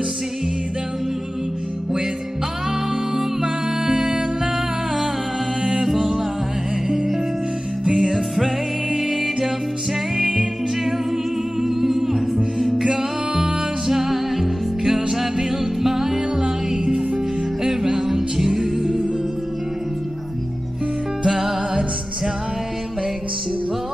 see them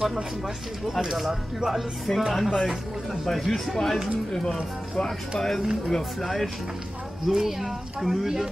Streut man zum Beispiel Gurkensalat. Überall ist Fängt äh, an bei, bei Süßspeisen, über Quarkspeisen, über Fleisch, Soßen, Gemüse.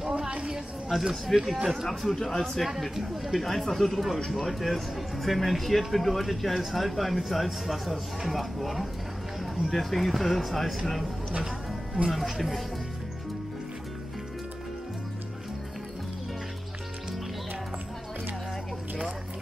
Also es ist wirklich das absolute Allzweckmittel. Wird einfach so drüber gestreut. Der ist fermentiert, bedeutet ja, ist haltbar mit Salzwasser gemacht worden. Und deswegen ist das, das heißt, das unheimlich stimmig.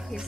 You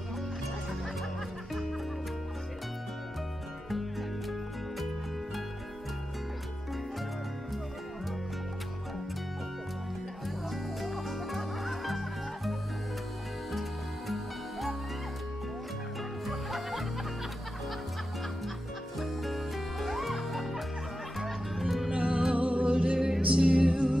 into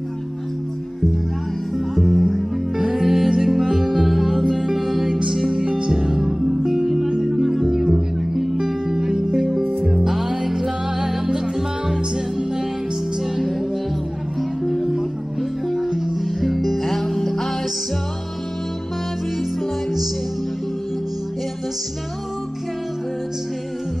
the snow-covered hill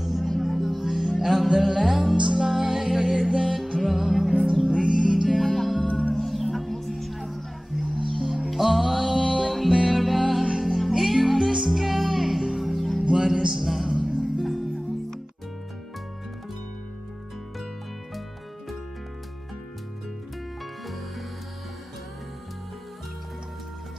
and the landslide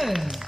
Amen.